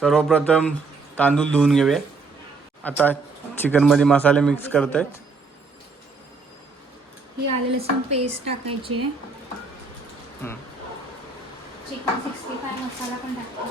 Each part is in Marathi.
सर्वप्रथम तांदूळ धुवून घेऊया. आता चिकनमध्ये मसाले मिक्स करत आहेत ही आले लसूण पेस्ट टाकायची. आहे चिकन सिक्स्टी फाय मसाला पण टाकतो.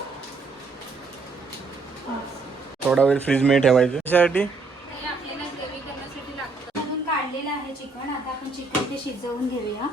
थोडा वेळ फ्रीजमध्ये ठेवायचं. त्यासाठी आपल्याला ग्रेव्ही करण्यासाठी लागतं. म्हणून काढलेलं आहे चिकन आता आपण चिकन ते शिजवून घेऊया.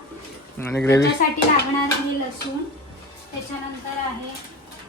आणि ग्रेव्ही त्यासाठी लागणार हे लसूण. त्याच्यानंतर आहे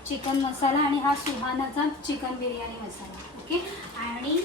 चिकन मसाला आणि हा सुहानाचा चिकन बिर्याणी मसाला ओके? आणि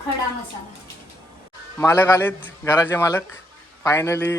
खडा मसाला. मालक आलेत घराचे मालक. फायनली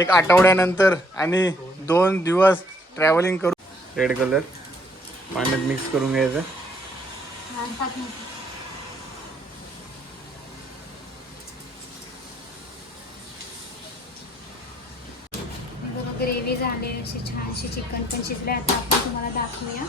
एक आठवड्यानंतर आणि दोन दिवस ट्रॅव्हलिंग करू. रेड कलर पाण्यात मिक्स करून घ्यायचं आणि पाच मिनिटं. हे बघा ग्रेव्ही झाली अशी छानशी चिकन पण शिजले. आता आपण तुम्हाला दाखवूया.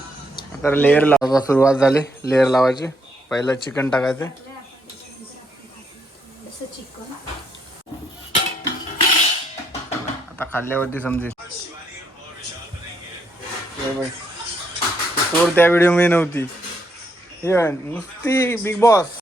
आता लेअर लावायला सुरुवात झाली. लेअर लावायची. पहिलं चिकन टाकायचं. चिकन आता खाल्ल्यावरती समजेल चोर त्या व्हिडिओमध्ये नव्हती. हे नुसती बिग बॉस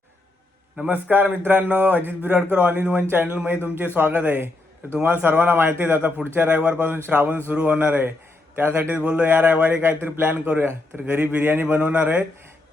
नमस्कार मित्रांनो. Ajit Biradkar all in one चॅनलमध्ये तुमचे स्वागत आहे. तुम्हाला सर्वांना माहिती आहे आता पुढच्या रविवारपासून श्रावण सुरू होणार आहे. त्यासाठीच बोललो या रविवारी काहीतरी प्लॅन करूया. तर घरी बिर्याणी बनवणार आहे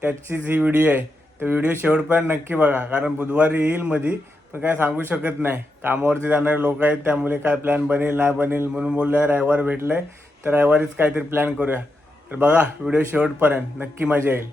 त्याचीच ही व्हिडिओ आहे. तर व्हिडिओ शेवटपर्यंत नक्की बघा कारण बुधवारी येईल मध्ये पण काय सांगू शकत नाही. कामावरती जाणारे लोक आहेत त्यामुळे काय प्लॅन बनेल नाही बनेल म्हणून बोललो आहे रविवार भेटलं आहे तर रविवारीच काहीतरी प्लॅन करूया. तर बघा व्हिडिओ शेवटपर्यंत नक्की मजा येईल.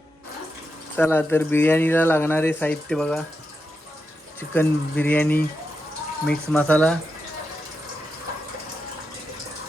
चला तर बिर्याणीला लागणारे साहित्य बघा. Chicken biryani mix masala.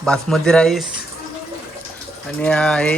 Basmati rice आणि हा आहे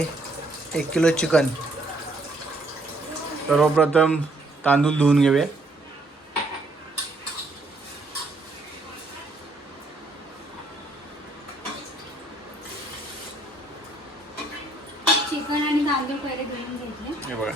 एक किलो चिकन. सर्वप्रथम तांदूळ धुवून घेऊया. चिकन आणि तांदूळ पहिले धुवून घेतले. हे बघा.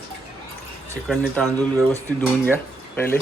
चिकनने तांदूळ व्यवस्थित धुवून घ्या पहिले.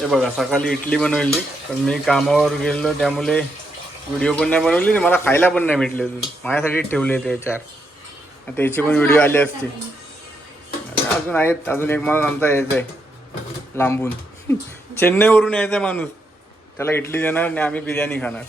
हे बघा सकाळी इडली बनवली पण मी कामावर गेलो त्यामुळे व्हिडिओ पण नाही बनवली आणि मला खायला पण नाही भेटले अजून. माझ्यासाठी ठेवले ते चार. आता याची पण व्हिडिओ आली असती. अरे अजून आहेत अजून एक माणूस आमचा यायचा आहे लांबून. चेन्नईवरून यायचा आहे माणूस. त्याला इडली देणार आणि आम्ही बिर्याणी खाणार.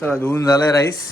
चला धुवून झालाय राईस.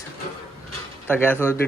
आता गॅसवरती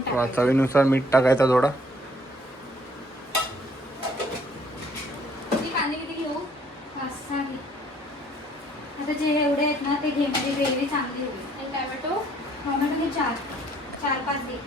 थोडा टाकायचं. चवीनुसार मीठ टाकायचा थोडा किती कांदे किती घेऊ पाच सहा घे आता जे एवढे आहेत ना ते घे म्हणजे ग्रेव्ही चांगली होईल आणि टोमॅटो टोमॅटो घे चार चार पाच घे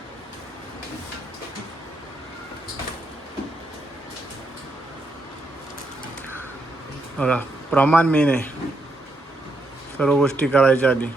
बघा प्रमाण मेन आहे. सर्व गोष्टी करायच्या आधी.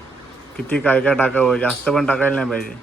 किती काय काय टाकावं जास्त पण टाकायला नाही पाहिजे.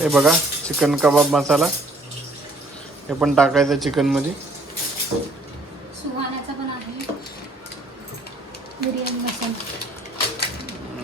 हे बघा चिकन कबाब मसाला. हे पण टाकायचं चिकनमध्ये.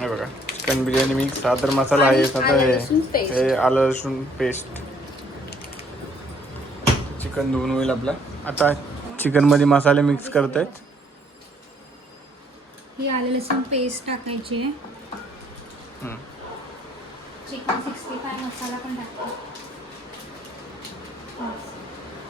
बघा चिकन बिर्याणी मिक्स तर मसाला आहे आलं हे. हे आलं लसूण पेस्ट चिकन धुवून होईल आपला. आता चिकनमध्ये मसाले मिक्स करत आहेत ही आलं लसूण पेस्ट टाकायची आहे. चिकन सिक्स्टी फाय मसाला पण टाकतो.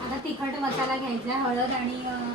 आता तिखट मसाला घ्यायचा हळद आणि अं,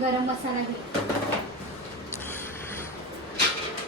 गरम मसाला घ्यायचा.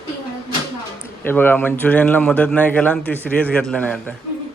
ती हळदमध्ये लावते हे बघा मंचुरियनला मदत नाही केला आणि ती सिरियस घेतलं नाही आता तुम्ही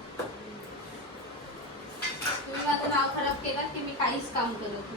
माझं नाव खराब केलं की मी काहीच काम करत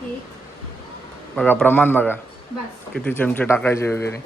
नाही एक बघा प्रमाण बघा. बस. किती चमचे टाकायचे वगैरे.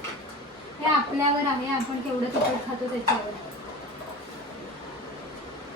हे आपल्यावर आहे आपण केवढं तिखट खातो त्याच्यावर.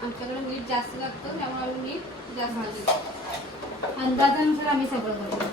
आमच्याकडे मीठ जास्त लागतं त्यामुळे आम्ही मीठ जास्त घालतो अंदाजानुसार आम्ही सगळं करतो.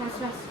बस बस.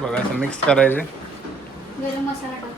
बघा असं मिक्स करायचे. गरम मसाला टाक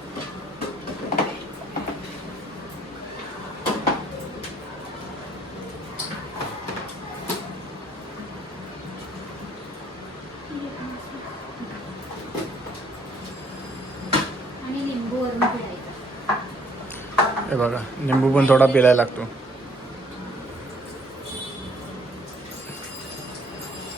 हे बघा निंबू पण थोडा पिलायला लागतो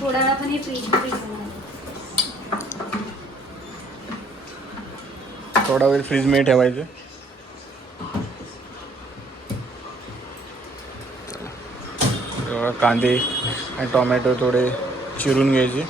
थोडा वेळ आपण हे फ्रीजमध्ये ठेवणार थोडा वेळ फ्रीजमध्ये ठेवायचं. हे कांदे आणि टोमॅटो थोडे चिरून घ्यायचे.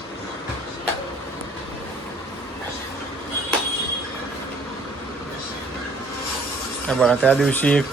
बघा त्या दिवशी एक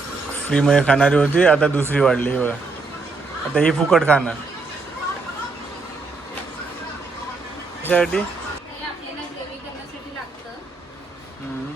फ्रीमध्ये खाणारी होती आता दुसरी वाढली बघा. आता ही फुकट खाणार. त्यासाठी हे आपल्याला ग्रेव्ही करण्यासाठी लागतं हम्म.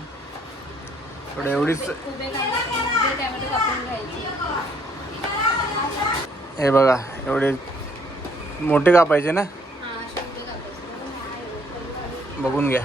थोडं एवढीच हे बघा एवढे मोठे कापायचे ना? बघून घ्या.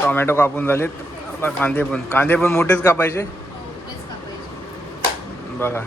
टोमॅटो कापून झालेत. आता कांदे पण? कांदे पण मोठेच कापायचे? हो, कापायचे. बघा.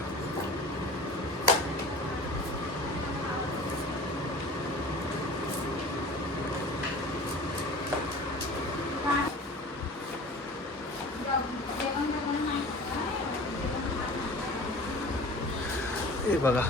हे बघा.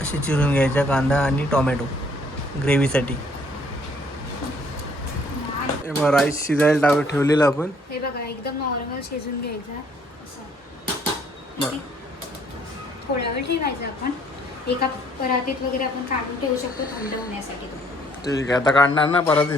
असे चिरून घ्यायचा कांदा आणि टोमॅटो ग्रेव्हीसाठी. हे बघा राईस शिजायला टाक ठेवलेलं आपण. हे बघा एकदम नॉर्मल शिजून घ्यायचा. असं. थोडा वेळ ठेवायचा आपण. एका परातीत वगैरे आपण काढून ठेवू शकतो थंड होण्यासाठी तो. ठीक आहे आता काढणार ना परत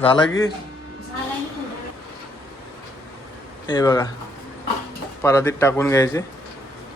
झाला की? झाला आणि थोडा. वेळ हे बघा परातीत टाकून घ्यायचे.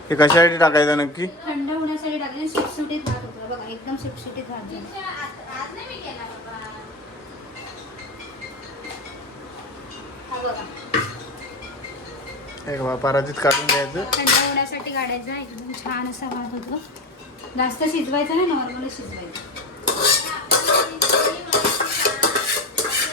हे कशासाठी टाकायचं नक्की? थंड होण्यासाठी टाकले सुटसुटीत भात होता. बघा एकदम सुटसुटीत भात झाला. हे बघा परातीत काढून घ्यायचं. थंड होण्यासाठी काढायचा एकदम छान असा भात होतो. जास्त शिजवायचं नाही नॉर्मल शिजवायचं.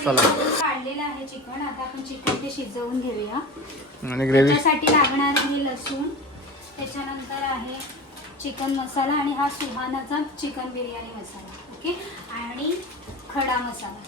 चला. काढलेलं आहे चिकन. आता आपण चिकन ते शिजवून घेऊया. आणि ग्रेव्ही लागणार आहे लसूण. त्याच्यानंतर आहे चिकन मसाला आणि हा सुहानाचा चिकन बिर्याणी मसाला. ओके? आणि खडा मसाला.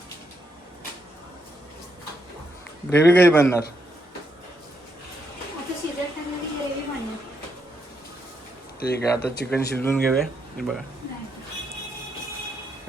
ग्रेव्ही कधी बनणार आता शिजत टाकलेली ग्रेव्ही बनणार ठीक आहे आता चिकन शिजवून घेऊया. बघा.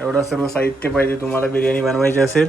एवढं सर्व साहित्य पाहिजे तुम्हाला बिर्याणी बनवायची असेल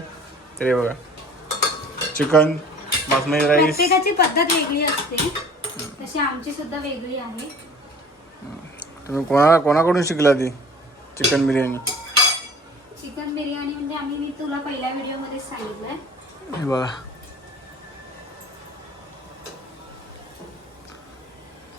तर हे बघा. चिकन बासमती राईस प्रत्येकाची पद्धत वेगळी असते. तशी आमची सुद्धा वेगळी आहे. तुम्ही कोणा कोणाकडून शिकला ती चिकन बिर्याणी? चिकन बिर्याणी म्हणजे आम्ही मी तुला पहिल्या व्हिडिओमध्येच सांगितलंय. हे बघा.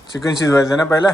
चिकन शिजवायचं ना पहिला.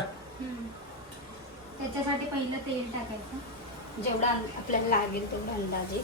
त्याच्यासाठी पहिलं तेल टाकायचं. जेवढा अं- आपल्याला लागेल तेवढा अंदाजे.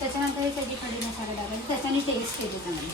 त्याच्यानंतर हे त्याची कढी मसाला टाकायचा. त्याच्याने टेस्ट येते चांगली.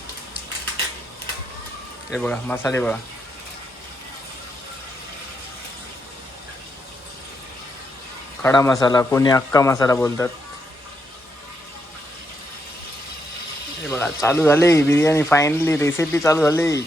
हे बघा मसाले बघा. खडा मसाला कोणी अक्का मसाला बोलतात. हे बघा चालू झाले बिर्याणी फायनली रेसिपी चालू झाली.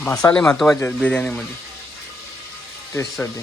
मसाले महत्त्वाचे आहेत बिर्याणीमध्ये टेस्टसाठी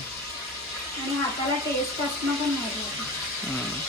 आणि हाताला टेस्ट असणं पण महत्वाचं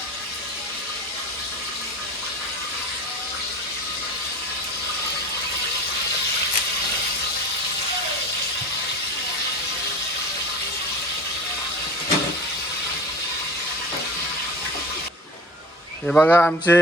हे बघा आमचे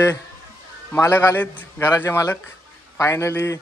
मालक आलेत घराचे मालक. फायनली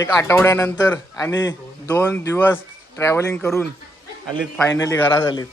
एक आठवड्यानंतर आणि दोन दिवस ट्रॅव्हलिंग करून आलीत फायनली घरात आलीत.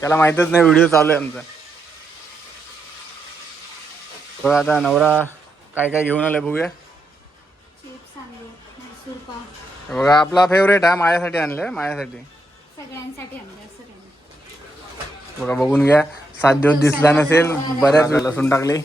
त्याला माहीतच नाही व्हिडिओ चालू आहे आमचा. बघा आता नवरा काय काय घेऊन आलंय बघूया. आणले बघा आपला फेवरेट हा माझ्यासाठी आणलंय माझ्यासाठी. सगळ्यांसाठी आणले. बघा बघून घ्या. सात दिवस दिसला नसेल बऱ्याच वेळ लसूण टाकली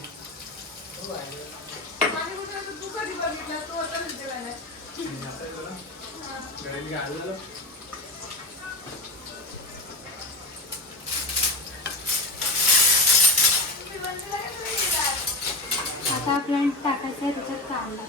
आता आपल्याला टाकायचं आहे त्याच्यात कांदा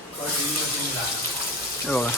हे बघा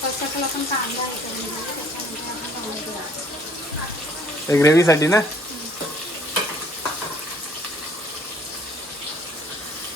फर्स्ट आपल्याला आपण कांदा हे करून घेऊ त्याच्यानंतर आपण टोमॅटो टाकू. ते ग्रेव्हीसाठी ना?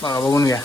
बघा बघून घ्या.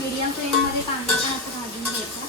मीडियम फ्लेममध्ये कांदा पण असं भाजून घ्यायचा.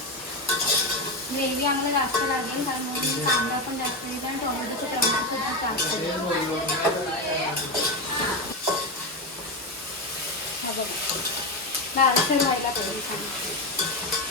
ग्रेव्ही आम्हाला जास्त लागेल कारण म्हणून कांदा पण जास्त घेतो आणि टोमॅटोचं प्रमाण सुद्धा जास्त घेतो. हा बघा लालसर व्हायला पाहिजे छान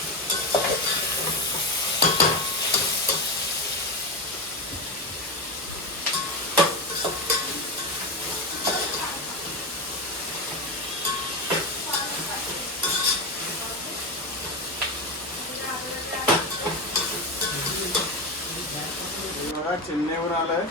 हे बघा चेन्नईवर आलाय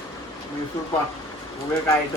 म्हैसूर पाक बघूया काय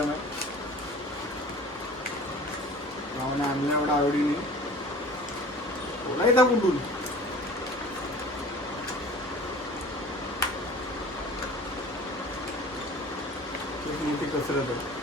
नाही आहे भावना मोठी कसरत आहे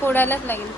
फोडायलाच लागेल.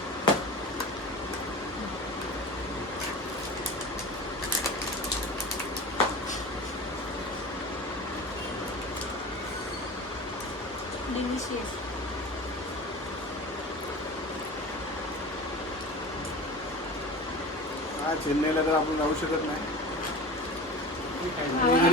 तर आपण जाऊ शकत नाही.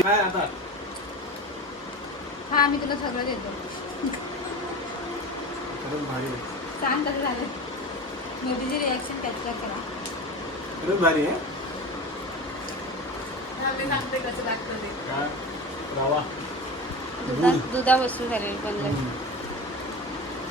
काय आता? हा मी तुला सगळं देतो. खरंच भारी. आहे सांग कसं झालं? मोदीची रिॲक्शन कॅप्चर करा. खरंच भारी आहे. मी सांगते कसं लागतं ते काय? रवा. दुधा दुधा वस्तू झालेली बंद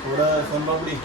थोडं सोनपापडी.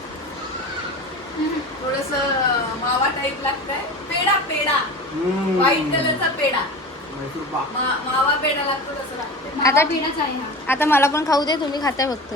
थोडस मावा टाईप लागतंय. पेडा पेडा. व्हाईट कलरचा पेडा मा- मावा पेडा लागतो तसं लागतंय. आता पिढाच आहे हा. आता मला पण खाऊ दे तुम्ही खाताय फक्त.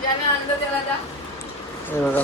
ज्याने आणलं त्याला द्या हे बघा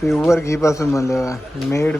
प्युअर घी पासून म्हणलं made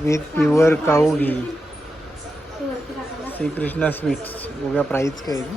with pure cow ghee. ते वरती टाकायला श्रीकृष्णा स्वीट्स बघूया प्राईस काय आहे.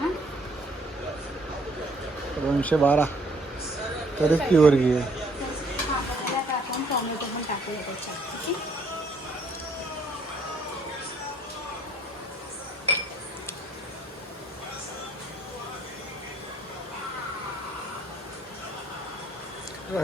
हा? दोनशे बारा. तरीच प्युअर घी आहे. आता टोमॅटो पण टाकूया त्याच्यात ठीक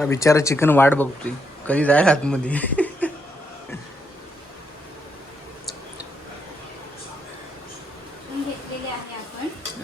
बिचारा चिकन वाट बघतोय. कधी जाईल आतमध्ये.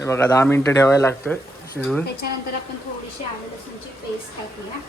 बघा दहा मिनिटं ठेवायला लागतं शिजवून. त्याच्यानंतर आपण थोडीशी आलं लसूणची पेस्ट टाकूया.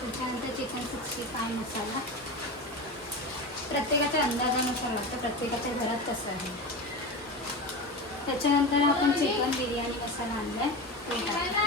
त्याच्यानंतर चिकन सिक्स्टी फाय मसाला. प्रत्येकाच्या अंदाजानुसार लागतं प्रत्येकाच्या घरात कसं आहे. त्याच्यानंतर आपण चिकन बिर्याणी मसाला आणलाय. ते टाकू.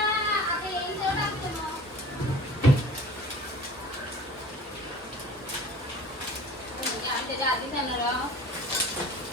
त्याच्या आधी जाणार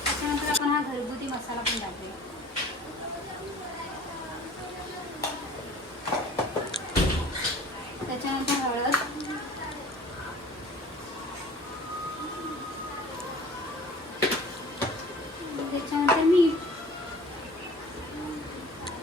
त्याच्यानंतर आपण हा घरगुती मसाला पण टाकूया.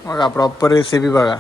बघा प्रॉपर रेसिपी बघा.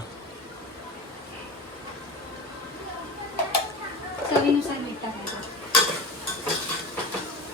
चवीनुसार मीठ टाकायचं.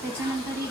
त्याच्यानंतर हे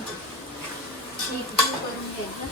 एकजीव करून घ्यायचं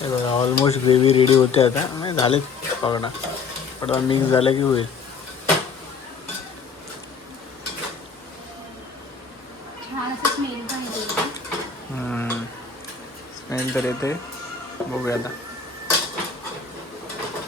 हे बघा ऑलमोस्ट ग्रेव्ही रेडी होते आता. नाही झाले बघा पण मिक्स झालं की होईल. छान असं स्मेल पण येतो. स्मेल तर येते. बघूया आता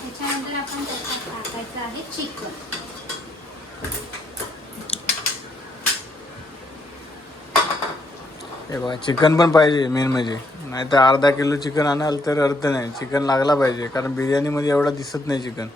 त्याच्यानंतर आपण त्याच्यात टाकायचं आहे चिकन हे बघा चिकन पण पाहिजे मेन म्हणजे. नाही तर अर्धा किलो चिकन आणाल तर अर्थ नाही. चिकन लागला पाहिजे कारण बिर्याणीमध्ये एवढा दिसत नाही चिकन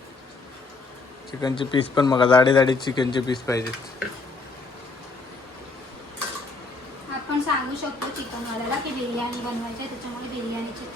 चिकनचे पीस पण बघा जाडे जाडे चिकनचे पीस पाहिजेत आपण सांगू शकतो चिकनवाल्याला की बिर्याणी बनवायची आहे त्याच्यामुळे बिर्याणीचे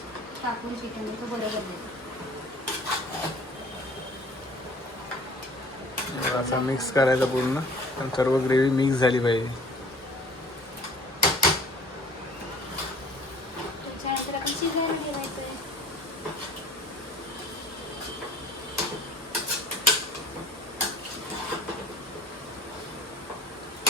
टाकून चिकन बरोबर असं मिक्स करायचं पूर्ण पण सर्व ग्रेव्ही मिक्स झाली पाहिजे त्याच्यानंतर आपण शिजायला ठेवायचं आहे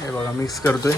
हे बघा मिक्स करतोय.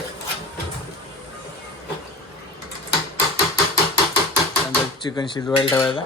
नंतर चिकन शिजवायला ठेवायला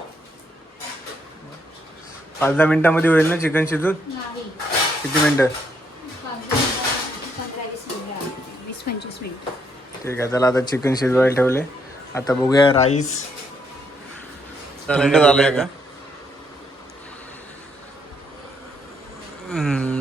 पाच दहा मिनिटामध्ये होईल ना चिकन शिजून? नाही. किती मिनटं? ठीक आहे चला आता चिकन शिजवायला ठेवले. आता बघूया राईस थंड झालंय का?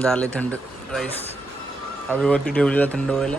झालंय थंड. राईस हवेवरती ठेवलेला थंड व्हायला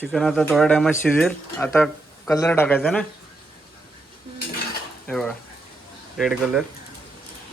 चिकन आता थोड्या टायमात शिजेल. आता कलर टाकायचा ना? हे बघा रेड कलर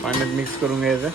पाण्यात मिक्स करून घ्यायचं.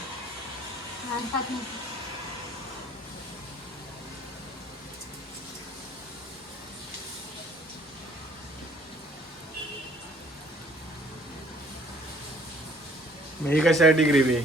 ही कशासाठी ग्रेव्ही आहे.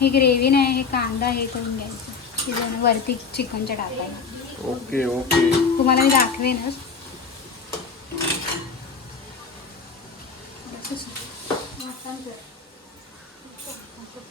ही ग्रेव्ही नाही हे कांदा हे करून घ्यायचं. शिजवून वरती चिकनच्या टाकायला ओके ओके. तुम्हाला मी दाखवेनच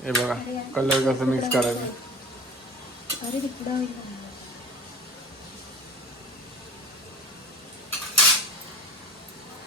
हे. बघा कलर कसं मिक्स करायचं. अरे तिकडं.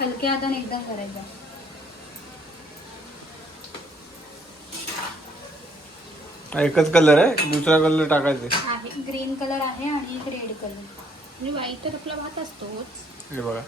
हलक्या हाताने एकदम करायचं. एकच कलर आहे दुसरा कलर टाकायचा आहे. ग्रीन कलर आहे आणि एक रेड कलर वाईट तर आपला भात असतोच. हे बघा.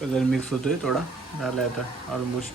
कलर मिक्स होतोय थोडा. झालाय आता ऑलमोस्ट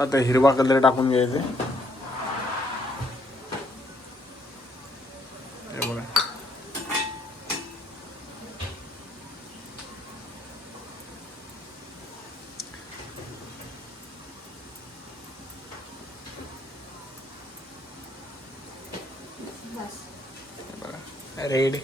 आता हिरवा कलर टाकून घ्यायचे हे बघा बस हे बघा रेड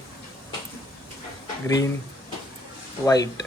ग्रीन व्हाईट.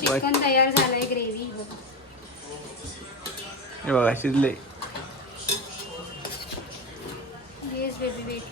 चिकन तयार झालंय ग्रेव्ही बघ हे बघा शिजले येस बेबी वेट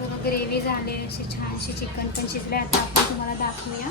बघा ग्रेव्ही झाले अशी छानशी चिकन पण शिजले आता आपण तुम्हाला दाखवूया.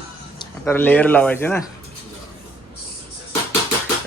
आता लेअर लावायचे ना.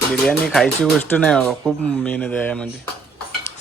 बिर्याणी खायची गोष्ट नाही बाबा खूप मेहनत आहे यामध्ये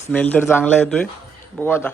स्मेल तर चांगला येतोय. बघू आता.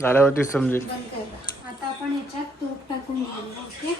झाल्यावरती समजेल. बंद कर. आता आपण याच्यात तूप टाकून घेऊया ओके?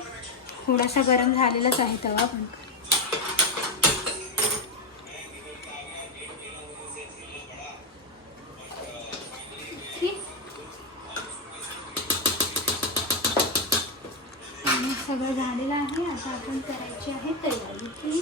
थोडासा गरम झालेलाच आहे तवा पण सगळं झालेलं आहे. आता आपण करायची आहे तयारी ओके?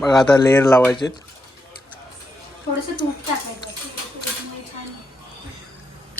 बघा आता लेअर लावायचे थोडंसं तूप टाकायचं त्याच्यामुळे छान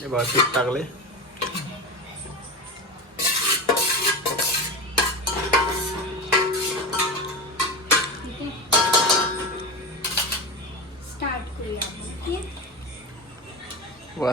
हे बघा तूप टाकले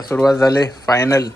सुरुवात झाली फायनल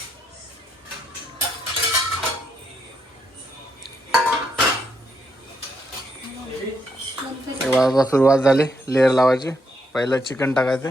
नंतर आता सुरुवात झाली लेअर लावायची. पहिलं चिकन टाकायचं.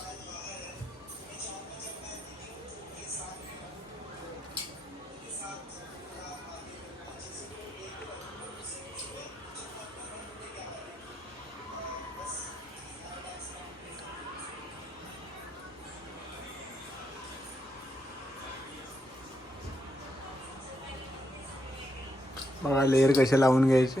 बघा लेअर कसे लावून घ्यायचे.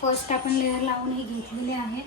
फर्स्ट आपण लेअर लावून हे घेतलेले आहे.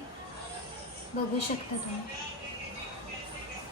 बघू शकता तुम्ही.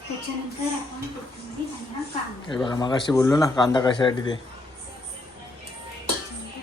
त्याच्यानंतर आपण कोथिंबीर आणि हा कांदा. हे बघा मग अशी बोललो ना कांदा कशासाठी ते.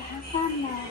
हा कांदा.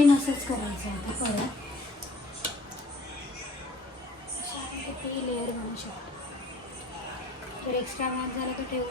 सेम असंच करायचं आहे आता परत. ती लेअर बनवू शकतो. तर एक्स्ट्रा भाग झाला तर ठेवू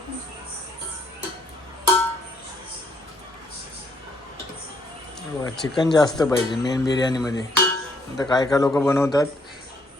पण चिकन जास्त पाहिजे मेन बिर्याणीमध्ये. आता काय काय लोक बनवतात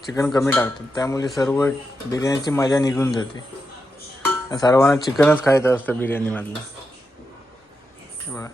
चिकन कमी टाकतात. त्यामुळे सर्व बिर्याणीची मजा निघून जाते. सर्वांना चिकनच खायचं असतं बिर्याणीमधलं. बघा.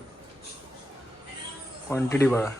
क्वांटिटी बघा.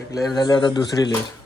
एक लेअर झाली आता दुसरी लेअर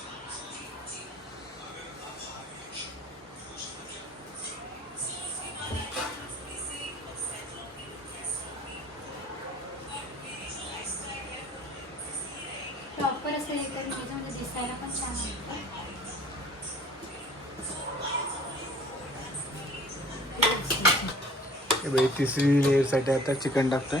तिसरी लेअरसाठी आता चिकन टाकतोय.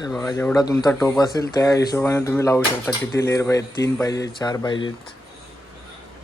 हे बघा जेवढा तुमचा टोप असेल त्या हिशोबाने तुम्ही लावू शकता. किती लेअर पाहिजे तीन पाहिजे चार पाहिजेत.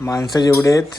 माणसं जेवढे आहेत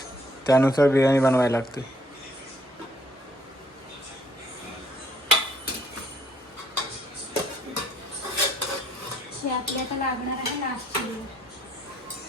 त्यानुसार बिर्याणी बनवायला लागते.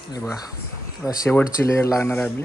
हे बघा शेवटची लेअर लागणार आहे आपली.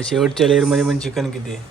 शेवटच्या लेअरमध्ये पण चिकन किती आहे?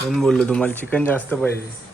म्हणून बोललो तुम्हाला चिकन जास्त पाहिजे.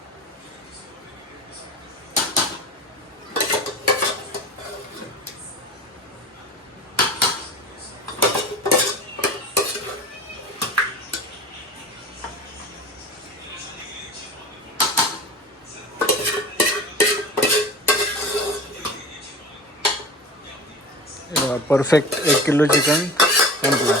परफेक्ट एक किलो चिकन संपलं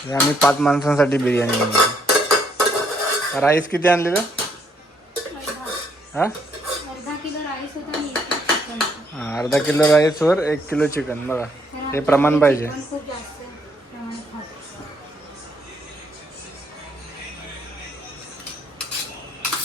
हे आम्ही पाच माणसांसाठी बिर्याणी बनवली. राईस किती आणलेलं? हां? अर्धा किलो. हां अर्धा राईसवर एक किलो चिकन बघा. हे प्रमाण पाहिजे.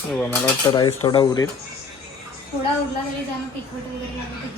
हो मला वाटतं राईस थोडा उरेल. थोडा उरला तरी जाणं तिखट वगैरे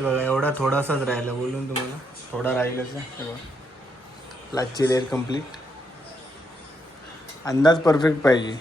हे बघा एवढा थोडासाच राहिला बोलून तुम्हाला. थोडा राहिलच ना हे बघा. लाचची लेअर कंप्लीट अंदाज परफेक्ट पाहिजे.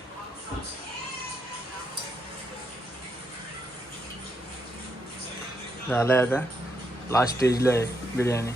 झालं आहे आता लास्ट स्टेजला आहे बिर्याणी.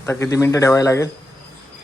आता किती मिनटं ठेवायला लागेल?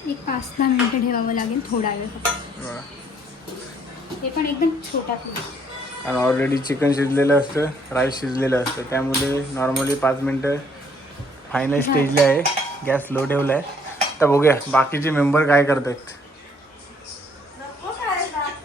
एक पाच दहा मिनटं ठेवावं लागेल थोडा वेळ. हे पण एकदम छोटा कारण ऑलरेडी चिकन शिजलेलं असतं राईस शिजलेलं असतं. त्यामुळे नॉर्मली पाच मिनटं फायनल स्टेजला आहे. गॅस लो ठेवला आहे तर बघूया बाकीचे मेंबर काय करतायत.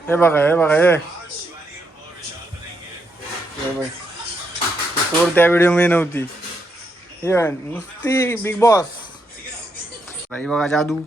हे बघा हे बघा हे. बघ. चोर त्या व्हिडिओमध्ये नव्हती. हे नुसती बिग बॉस बघा जादू.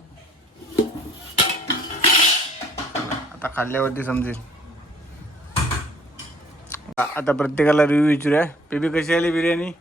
आता खाल्ल्यावरती समजेल. आता प्रत्येकाला रिव्ह्यू विचारूया. बेबी कशी आली बिर्याणी?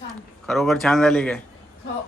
छान. खरोखर छान झाली काय? हो.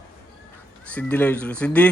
सिद्धीला विचारू. सिद्धी?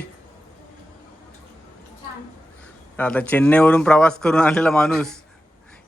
आता चेन्नईवरून प्रवास करून आलेला माणूस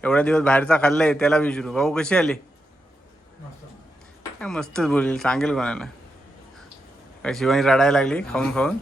एवढा दिवस बाहेरचा खाल्लाय त्याला विचारू. भाऊ कशी आली? काय मस्तच बोलेल सांगेल कोणाला? काय शिवानी रडायला लागली खाऊन खाऊन?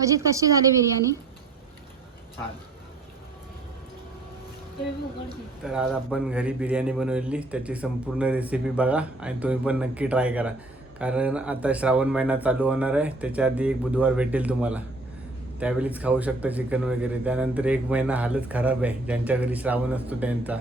अजित कशी झाली बिर्याणी? छान. तर आज आपण घरी बिर्याणी बनवली त्याची संपूर्ण रेसिपी बघा आणि तुम्ही पण नक्की ट्राय करा. कारण आता श्रावण महिना चालू होणार आहे त्याच्या आधी एक बुधवार भेटेल तुम्हाला. त्यावेळीच खाऊ शकता चिकन वगैरे. त्यानंतर एक महिना हालच खराब आहे ज्यांच्या घरी श्रावण असतो त्यांचा.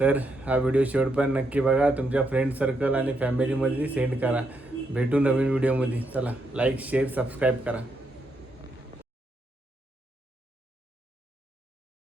तर हा व्हिडिओ शेवटपर्यंत नक्की बघा. तुमच्या फ्रेंड सर्कल आणि फॅमिलीमध्ये सेंड करा. भेटू नवीन व्हिडिओमध्ये चला लाईक शेअर सबस्क्राईब करा.